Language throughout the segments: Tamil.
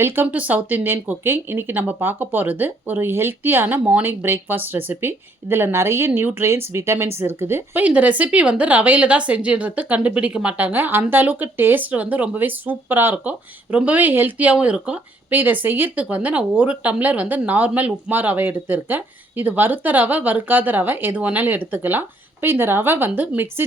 Welcome to south Indian cooking இன்றைக்கி நம்ம பார்க்க போகிறது ஒரு ஹெல்த்தியான மார்னிங் பிரேக்ஃபாஸ்ட் ரெசிபி இதில் நிறைய நியூட்ரியன்ஸ் விட்டமின்ஸ் இருக்குது. இப்போ இந்த ரெசிபி வந்து ரவையில் தான் செஞ்சுன்றது கண்டுபிடிக்க மாட்டாங்க. அந்த அளவுக்கு டேஸ்ட் வந்து ரொம்பவே சூப்பராக இருக்கும். ரொம்பவே ஹெல்த்தியாகவும் இருக்கும். இப்போ இதை செய்யறதுக்கு வந்து நான் ஒரு டம்ளர் வந்து நார்மல் உப்புமா ரவை எடுத்திருக்கேன். இது வறுத்த ரவை வறுக்காத ரவை எது வேணாலும் எடுத்துக்கலாம். இப்போ இந்த ரவை வந்து மிக்ஸி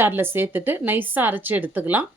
ஜாரில் சேர்த்துட்டு நைஸாக அரைச்சி எடுத்துக்கலாம்.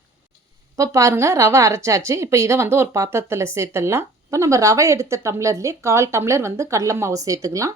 இப்போ பாருங்கள் ரவை அரைச்சாச்சு. இப்போ இதை வந்து ஒரு பாத்திரத்தில் சேர்த்துடலாம். இப்போ நம்ம ரவை எடுத்த டம்ளர்லேயே கால் டம்ளர் வந்து கடலை மாவு சேர்த்துக்கலாம்.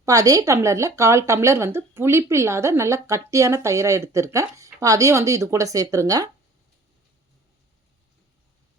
இப்போ அதே டம்ளரில் கால் டம்ளர் வந்து புளிப்பு இல்லாத நல்ல கட்டியான தயிராக எடுத்திருக்கேன். இப்போ அதையும் வந்து இது கூட சேர்த்துருங்க.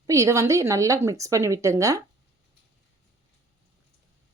இப்போ இதை வந்து நல்லா மிக்ஸ் பண்ணி விட்டுங்க.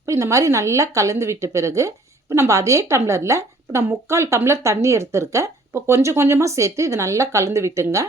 இப்போ இந்த மாதிரி நல்லா கலந்து விட்ட பிறகு இப்போ நம்ம அதே டம்ளரில் இப்போ நான் முக்கால் டம்ளர் தண்ணி எடுத்திருக்கேன். இப்போ கொஞ்சம் கொஞ்சமாக சேர்த்து இது நல்லா கலந்து விட்டுங்க.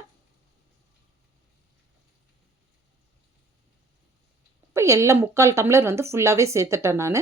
எல்லாம் முக்கால் டம்ளர் வந்து ஃபுல்லாகவே சேர்த்துட்டேன் நான்.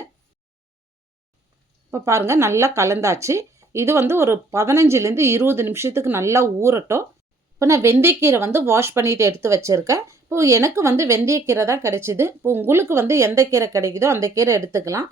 இப்போ பாருங்கள் நல்லா கலந்தாச்சு. இது வந்து ஒரு பதினஞ்சுலேருந்து இருபது நிமிஷத்துக்கு நல்லா ஊறட்டும். இப்போ நான் வெந்தயக்கீரை வந்து வாஷ் பண்ணிட்டு எடுத்து வச்சுருக்கேன். இப்போ எனக்கு வந்து வெந்தயக்கீரை தான் கிடைச்சிது. இப்போ உங்களுக்கு வந்து எந்த கீரை கிடைக்குதோ அந்த கீரை எடுத்துக்கலாம்.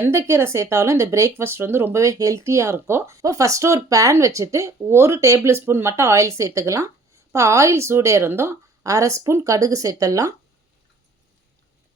எந்த கீரை சேர்த்தாலும் இந்த பிரேக்ஃபாஸ்ட் வந்து ரொம்பவே ஹெல்த்தியாக இருக்கும். இப்போ ஃபஸ்ட்டு ஒரு பேன் வச்சுட்டு ஒரு டேபிள் ஸ்பூன் மட்டும் ஆயில் சேர்த்துக்கலாம். இப்போ ஆயில் சூடே இருந்தோம் அரை ஸ்பூன் கடுகு சேர்த்துடலாம்.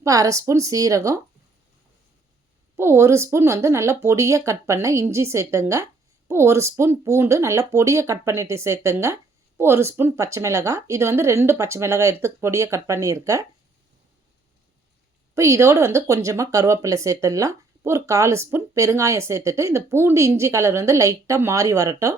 இப்போ அரை ஸ்பூன் சீரகம். இப்போ ஒரு ஸ்பூன் வந்து நல்லா பொடியாக கட் பண்ண இஞ்சி சேர்த்துங்க. இப்போ ஒரு ஸ்பூன் பூண்டு நல்லா பொடியை கட் பண்ணிவிட்டு சேர்த்துங்க. இப்போ ஒரு ஸ்பூன் பச்சை மிளகாய். இது வந்து ரெண்டு பச்சை மிளகாய் எடுத்து பொடியை கட் பண்ணியிருக்கேன் இப்போ இதோடு வந்து கொஞ்சமாக கருவேப்பிலை சேர்த்துடலாம். இப்போ ஒரு காலு ஸ்பூன் பெருங்காயம் சேர்த்துட்டு இந்த பூண்டு இஞ்சி கலர் வந்து லைட்டாக மாறி வரட்டும்.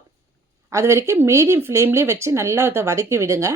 அது வரைக்கும் மீடியம் ஃப்ளேம்லேயே வச்சு நல்லா அதை வதக்கி விடுங்க.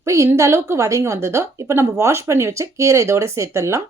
இப்போ இந்த அளவுக்கு வதங்கி வந்ததோ இப்போ நம்ம வாஷ் பண்ணி வச்ச கீரை இதோட சேர்த்துடலாம்.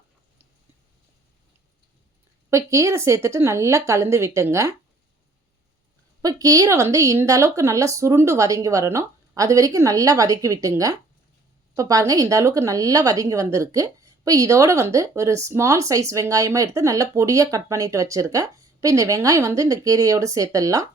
இப்போ கீரை சேர்த்துட்டு நல்லா கலந்து விட்டுங்க. இப்போ கீரை வந்து இந்த அளவுக்கு நல்லா சுருண்டு வதங்கி வரணும். அது வரைக்கும் நல்லா வதக்கி விட்டுங்க. இப்போ பாருங்கள் இந்த அளவுக்கு நல்லா வதங்கி வந்திருக்கு. இப்போ இதோட வந்து ஒரு ஸ்மால் சைஸ் வெங்காயமாக எடுத்து நல்லா பொடியாக கட் பண்ணிட்டு வச்சுருக்கேன். இப்போ இந்த வெங்காயம் வந்து இந்த கீரையோடு சேர்த்துடலாம்.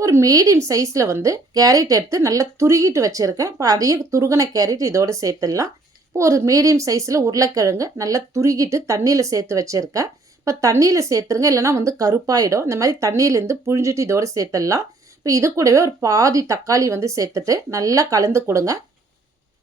ஒரு மீடியம் சைஸில் வந்து கேரட் எடுத்து நல்லா துருகிட்டு வச்சுருக்கேன். இப்போ அதையும் துருகின கேரட் இதோடு சேர்த்துடலாம். இப்போ ஒரு மீடியம் சைஸில் உருளைக்கிழங்கு நல்லா துருகிட்டு தண்ணியில் சேர்த்து வச்சுருக்கேன். இப்போ தண்ணியில் சேர்த்துருங்க. இல்லைனா வந்து கருப்பாயிடும். இந்த மாதிரி தண்ணியிலேருந்து புழிஞ்சிட்டு இதோடு சேர்த்துடலாம். இப்போ இது கூடவே ஒரு பாதி தக்காளி வந்து சேர்த்துட்டு நல்லா கலந்து கொடுங்க.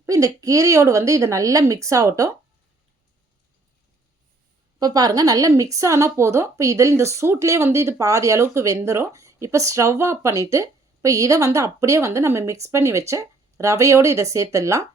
இப்போ இந்த கீரையோடு வந்து இது நல்லா மிக்ஸ் ஆகட்டும். இப்போ பாருங்கள் நல்லா மிக்ஸ் ஆனால் போதும். இப்போ இதில் இந்த சூட்லேயே வந்து இது பாதி அளவுக்கு வெந்துடும் இப்போ ஸ்டவ் ஆஃப் பண்ணிவிட்டு இப்போ இதை வந்து அப்படியே வந்து நம்ம மிக்ஸ் பண்ணி வச்ச ரவையோடு இதை சேர்த்துடலாம்.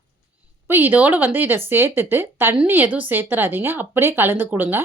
இப்போ இதோடு வந்து இதை சேர்த்துட்டு தண்ணி எதுவும் சேர்த்துறாதீங்க. அப்படியே கலந்து கொடுங்க.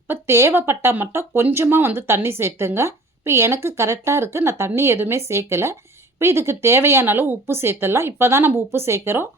இப்போ தேவைப்பட்டால் மட்டும் கொஞ்சமாக வந்து தண்ணி சேர்த்துங்க. இப்போ எனக்கு கரெக்டாக இருக்குது நான் தண்ணி எதுவுமே சேர்க்கலை. இப்போ இதுக்கு தேவையான அளவு உப்பு சேர்த்துடலாம். இப்போ தான் நம்ம உப்பு சேர்க்குறோம்.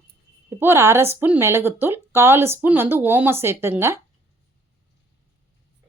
இப்போ ஒரு அரை ஸ்பூன் மிளகுத்தூள் காலு ஸ்பூன் வந்து ஓமம் சேர்த்துங்க.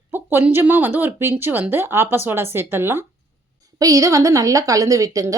இப்போ கொஞ்சமாக வந்து ஒரு பிஞ்சு வந்து ஆப்பசோடா சேர்த்துடலாம். இப்போ இதை வந்து நல்லா கலந்து விட்டுங்க.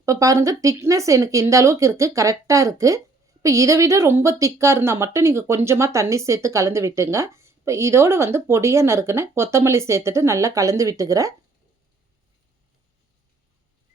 இப்போ பாருங்கள் திக்னஸ் எனக்கு இந்த அளவுக்கு இருக்குது கரெக்டாக இருக்குது இப்போ இதை விட ரொம்ப திக்காக இருந்தால் மட்டும் நீங்கள் கொஞ்சமாக தண்ணி சேர்த்து கலந்து விட்டுங்க. இப்போ இதோடு வந்து பொடியாக நறுக்குன கொத்தமல்லி சேர்த்துட்டு நல்லா கலந்து விட்டுக்கிறேன்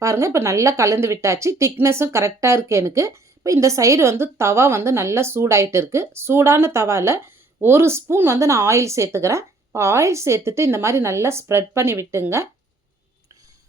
பாருங்கள் இப்போ நல்லா கலந்து விட்டாச்சு. திக்னஸும் கரெக்டாக இருக்குது எனக்கு. இப்போ இந்த சைடு வந்து தவா வந்து நல்லா சூடாயிட்டு இருக்குது சூடான தவாவில் ஒரு ஸ்பூன் வந்து நான் ஆயில் சேர்த்துக்கிறேன். ஆயில் சேர்த்துட்டு இந்த மாதிரி நல்லா ஸ்ப்ரெட் பண்ணி விட்டுங்க.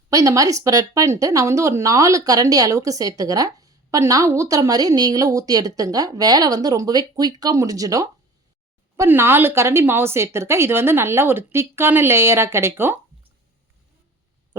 இப்போ இந்த மாதிரி ஸ்ப்ரெட் பண்ணிட்டு நான் வந்து ஒரு நாலு கரண்டி அளவுக்கு சேர்த்துக்கிறேன். இப்போ நான் ஊற்றுற மாதிரி நீங்களும் ஊற்றி எடுத்துங்க. வேலை வந்து ரொம்பவே குயிக்காக முடிஞ்சிடும். இப்போ நாலு கரண்டி மாவு சேர்த்துருக்கேன். இது வந்து நல்லா ஒரு திக்கான லேயராக கிடைக்கும்.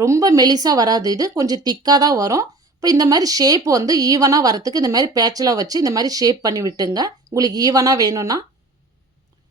ரொம்ப மெலிசாக வராது இது. கொஞ்சம் திக்காக தான் வரும். இப்போ இந்த மாதிரி ஷேப் வந்து ஈவனாக வரத்துக்கு இந்த மாதிரி பேச்சலாக வச்சு இந்த மாதிரி ஷேப் பண்ணி விட்டுங்க. உங்களுக்கு ஈவனாக வேணும்னா.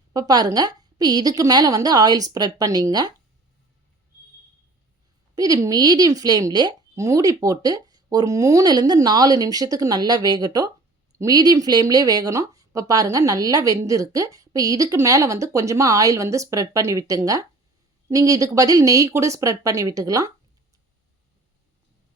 இப்போ பாருங்கள் இப்போ இதுக்கு மேலே வந்து ஆயில் ஸ்ப்ரெட் பண்ணிங்க. இப்போ இது மீடியம் ஃப்ளேம்லேயே மூடி போட்டு ஒரு மூணுலேருந்து நாலு நிமிஷத்துக்கு நல்லா வேகட்டும். மீடியம் ஃப்ளேம்லேயே வேகணும். இப்போ பாருங்கள் நல்லா வெந்திருக்கு. இப்போ இதுக்கு மேலே வந்து கொஞ்சமாக ஆயில் வந்து ஸ்ப்ரெட் பண்ணி விட்டுங்க. நீங்கள் இதுக்கு பதில் நெய் கூட ஸ்ப்ரெட் பண்ணி விட்டுக்கலாம்.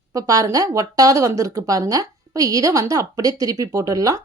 இப்போ பாருங்கள் ஒட்டாது வந்திருக்கு பாருங்கள் இப்போ இதை வந்து அப்படியே திருப்பி போட்டுடலாம்.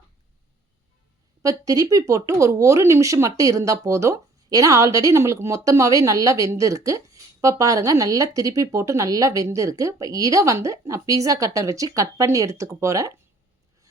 இப்போ திருப்பி போட்டு ஒரு ஒரு நிமிஷம் மட்டும் இருந்தால் போதும். ஏன்னா ஆல்ரெடி நம்மளுக்கு மொத்தமாகவே நல்லா வெந்திருக்கு. இப்போ பாருங்கள் நல்லா திருப்பி போட்டு நல்லா வெந்திருக்கு. இப்போ இதை வந்து நான் பீஸா கட்டர் வச்சு கட் பண்ணி எடுத்துக்க போகிறேன்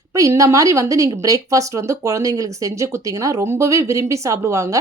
இப்போ இந்த மாதிரி வந்து நீங்கள் பிரேக்ஃபாஸ்ட் வந்து குழந்தைங்களுக்கு செஞ்சு கொடுத்தீங்கன்னா ரொம்பவே விரும்பி சாப்பிடுவாங்க.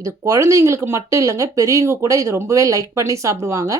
இது குழந்தைங்களுக்கு மட்டும் இல்லைங்க பெரியவங்க கூட இது ரொம்பவே லைக் பண்ணி சாப்பிடுவாங்க.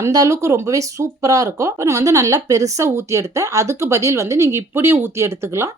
அந்த அளவுக்கு ரொம்பவே சூப்பராக இருக்கும். இப்போ நான் வந்து நல்லா பெருசாக ஊற்றி எடுத்தேன். அதுக்கு பதில் வந்து நீங்கள் இப்படியும் ஊற்றி எடுத்துக்கலாம்.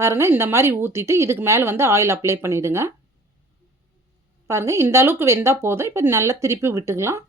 பாருங்கள் இந்த மாதிரி ஊற்றிட்டு இதுக்கு மேலே வந்து ஆயில் அப்ளை பண்ணிவிடுங்க பாருங்கள் இந்த அளவுக்கு வெந்தால் போதும். இப்போ நல்லா திருப்பி விட்டுக்கலாம்.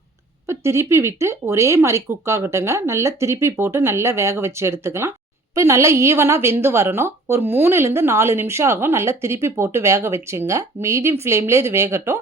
இப்போ திருப்பி விட்டு ஒரே மாதிரி குக் ஆகட்டுங்க. நல்லா திருப்பி போட்டு நல்லா வேக வச்சு எடுத்துக்கலாம். இப்போ நல்லா ஈவனாக வெந்து வரணும். ஒரு மூணுலேருந்து நாலு நிமிஷம் ஆகும். நல்லா திருப்பி போட்டு வேக வச்சுங்க. மீடியம் ஃப்ளேம்லேயே இது வேகட்டும்.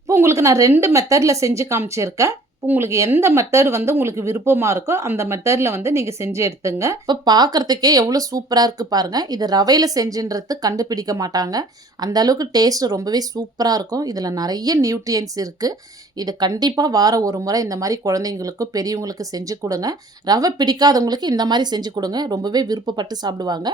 இப்போ உங்களுக்கு நான் ரெண்டு மெத்தடில் செஞ்சு காமிச்சிருக்கேன். உங்களுக்கு எந்த மெத்தட் வந்து உங்களுக்கு விருப்பமாக இருக்கோ அந்த மெத்தடில் வந்து நீங்கள் செஞ்சு எடுத்துங்க. இப்போ பார்க்குறதுக்கே எவ்வளோ சூப்பராக இருக்குது பாருங்கள் இது ரவையில் செஞ்சுன்றது கண்டுபிடிக்க மாட்டாங்க. அந்த அளவுக்கு டேஸ்ட்டு ரொம்பவே சூப்பராக இருக்கும். இதில் நிறைய நியூட்ரியன்ஸ் இருக்குது இது கண்டிப்பாக வாரம் ஒரு முறை இந்த மாதிரி குழந்தைங்களுக்கும் பெரியவங்களுக்கு செஞ்சு கொடுங்க. ரவை பிடிக்காதவங்களுக்கு இந்த மாதிரி செஞ்சு கொடுங்க. ரொம்பவே விருப்பப்பட்டு சாப்பிடுவாங்க.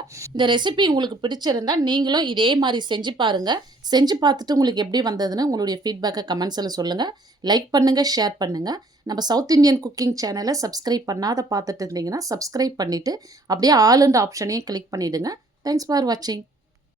இந்த ரெசிபி உங்களுக்கு பிடிச்சிருந்தா நீங்களும் இதே மாதிரி செஞ்சு பாருங்கள் செஞ்சு பார்த்துட்டு உங்களுக்கு எப்படி வந்ததுன்னு உங்களுடைய ஃபீட்பேக்கை கமெண்ட்ஸில் சொல்லுங்கள் லைக் பண்ணுங்கள் ஷேர் பண்ணுங்கள் நம்ம சவுத் இந்தியன் குக்கிங் சேனலை சப்ஸ்கிரைப் பண்ணாத பார்த்துட்டு இருந்தீங்கன்னா சப்ஸ்கிரைப் பண்ணிவிட்டு அப்படியே ஆல் அண்ட் ஆப்ஷனையும் கிளிக் பண்ணிவிடுங்க தேங்க்ஸ் ஃபார் வாட்சிங்